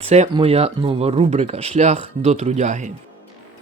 Це моя нова рубрика Шлях до трудяги.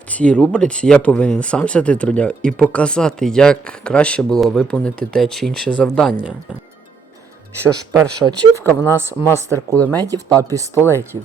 В цій рубриці я повинен сам взяти трудягу і показати, як краще було виповнити те чи інше завдання. Що ж, перша ачівка в нас мастер кулеметів та пістолетів.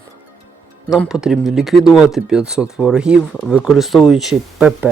Нам потрібно ліквідувати 500 ворогів, використовуючи ПП.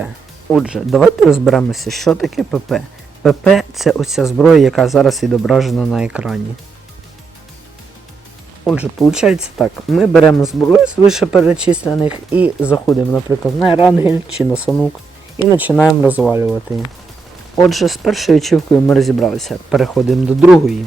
Отже, давайте розберемося, що таке ПП. ПП це оця зброя, яка зараз відображена на екрані. Отже, виходить так, ми беремо зброю з вищеперечислених і заходимо, наприклад, на Ерангель чи на Санук і починаємо розвалювати. Отже, з першою ачівкою ми розібралися. Переходимо до другої.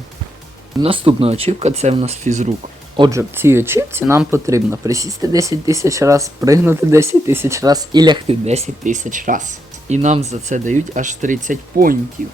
Наступна ачівка це в нас фізрук. Отже, в цій ачівці нам потрібно присісти 10 тисяч раз, пригнути 10 тисяч раз і лягти 10 тисяч раз. І нам за це дають аж 30 поінтів.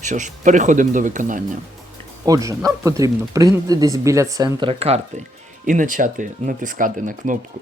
Що ж, переходимо до виконання. Отже, нам потрібно пригнути десь біля центра карти і почати натискати на кнопку.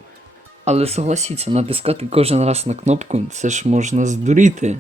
Але согласіться, натискати кожен раз на кнопку це ж можна здуріти.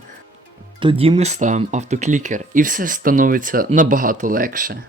Тоді ми ставимо автоклікер і все становиться набагато легше.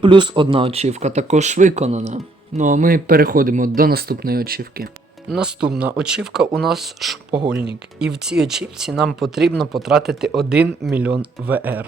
Плюс одна очівка також виконана. Ну а ми переходимо до наступної очівки. Наступна очівка у нас шпогольник. І в цій очівці нам потрібно потратити 1 мільйон ВР.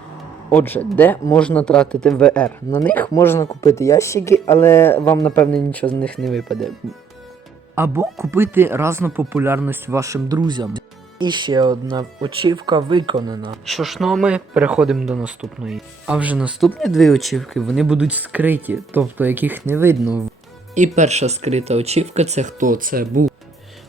Отже, де можна тратити ВР? На них можна купити ящики, але вам напевне нічого з них не випаде. Або купити разну популярність вашим друзям. І ще одна очівка виконана. Що ж, ну ми переходимо до наступної. А вже наступні дві очівки вони будуть скриті, тобто яких не видно. І перша скрита очівка це хто це був.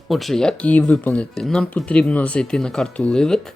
Отже, як її виповнити? Нам потрібно зайти на карту Ливик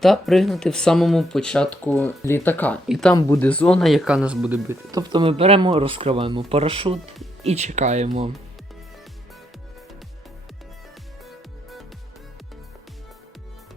та пригнути в самому початку літака. І там буде зона, яка нас буде бити. Тобто ми беремо, розкриваємо парашут і чекаємо.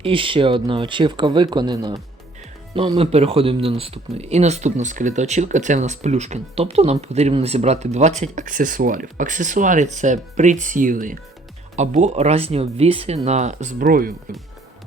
І ще одна очівка виконана. Ну, а ми переходимо до наступної. І наступна скрита очівка це в нас плюшкін. Тобто нам потрібно зібрати 20 аксесуарів. Аксесуари це приціли або різні обвіси на зброю.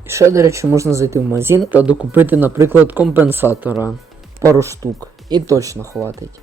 Ще, до речі, можна зайти в магазин та докупити, наприклад, компенсатора. Пару штук. І точно хватить.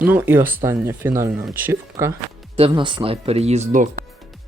Ну і остання фінальна очівка. Це в нас снайпер їздок.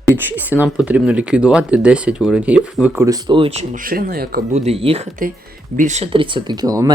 В чисті нам потрібно ліквідувати 10 ворогів, використовуючи машину, яка буде їхати більше 30 км.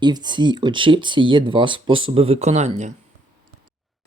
І в цій очівці є два способи виконання.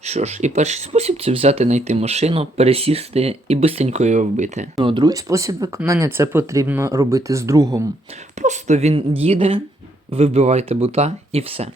Що ж, і перший спосіб це взяти знайти машину, пересісти і бистренько її вбити. Ну а другий спосіб виконання це потрібно робити з другом. Просто він їде, вибивайте бута і все.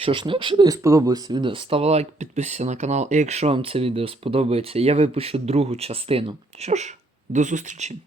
Що ж, ну якщо тобі сподобалось відео, став лайк, підписуйся на канал, і якщо вам це відео сподобається, я випущу другу частину. Що ж, до зустрічі!